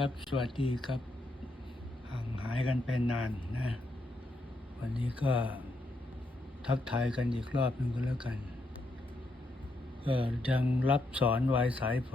ครับ สวัสดีครับ ห่างหายกันไปนานนะ วันนี้ก็ทักทายกันอีกรอบหนึ่งก็แล้วกัน ก็ยังรับสอนวายสายไฟ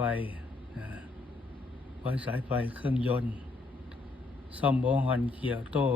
นะวายสายไฟเครื่องยนต์ ซ่อมโบฮอนเกียร์โต้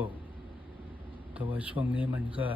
แต่ว่าช่วงนี้มันก็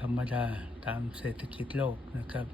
ธรรมดาตามเศรษฐกิจโลกนะครับ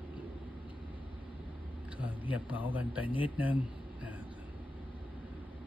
ก็เงียบเหงากันไปนิดนึง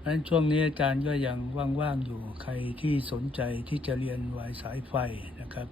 นั้นช่วงนี้อาจารย์ก็ยังว่างๆอยู่ใครที่สนใจที่จะเรียนวายสายไฟนะครับ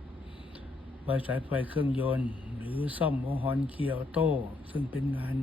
วายสายไฟเครื่องยนต์ หรือซ่อมโอฮอนเกียร์โต้ ซึ่งเป็นงาน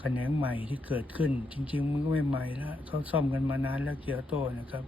แขนงใหม่ที่เกิดขึ้น จริง ๆ มันก็ไม่ใหม่แล้วเขาซ่อมกันมานานแล้วเกียร์โต้นะครับ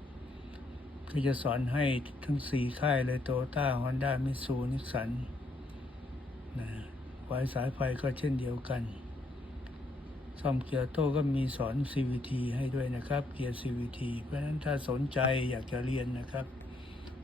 ก็จะสอนให้ทั้งสี่ค่ายเลยโตต้าฮอนด้ามิสูนิสสันนะวายสายไฟก็เช่นเดียวกัน ซ่อมเกียร์โต้ก็มีสอน CVT ให้ด้วยนะครับ เกียร์ CVT เพราะฉะนั้นถ้าสนใจอยากจะเรียนนะครับ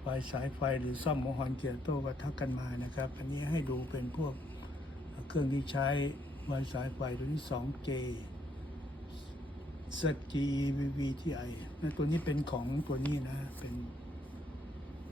วายสายไฟหรือซ่อมโมฮอนเกียร์โต้ก็ทักกันมานะครับ อันนี้ให้ดูเป็นพวกเครื่องที่ใช้วายสายไฟตัวนี้ 2J ZGEVVTI นะตัวนี้เป็นของตัวนี้นะ เป็น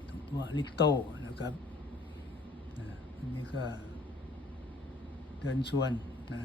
ตัวลิโต้นะครับอันนี้ก็เดินชวนนะ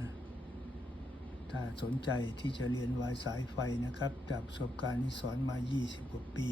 ถ้าสนใจที่จะเรียนวายสายไฟนะครับ จากประสบการณ์ที่สอนมา 20 กว่าปี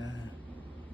นะ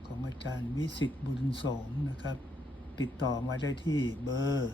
ของอาจารย์วิสิตบุญสมนะครับ ติดต่อมาได้ที่เบอร์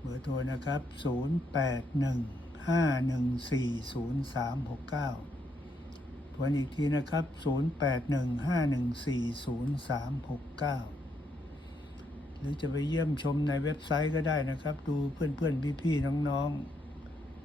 เบอร์โทรนะครับ 0815140369ทวนอีกทีนะครับ 0815140369หรือจะไปเยี่ยมชมในเว็บไซต์ก็ได้นะครับ ดูเพื่อนๆ พี่ๆ น้องๆ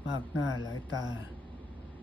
มากหน้าหลายตา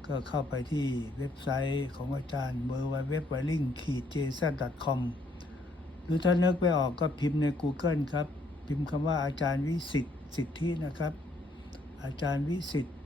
ก็เข้าไปที่เว็บไซต์ของอาจารย์ w w w w i l i n g j z c o m หรือถ้านึกไม่ออกก็พิมพ์ใน Google ครับ พิมพ์คำว่าอาจารย์วิสิทธิ์สิทธินะครับ อาจารย์วิสิทธิ์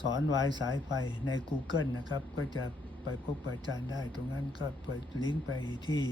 สอนวายสายไฟใน Google นะครับ ก็จะไปพบกับอาจารย์ได้ ตรงนั้นก็เปิดลิงก์ไปที่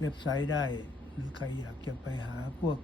เว็บไซต์ได้ หรือใครอยากจะไปหาพวก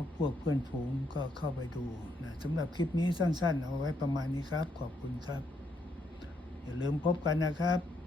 พักพวกเพื่อนฝูงก็เข้าไปดูนะสำหรับคลิปนี้สั้นๆ เอาไว้ประมาณนี้ครับ ขอบคุณครับ อย่าลืมพบกันนะครับ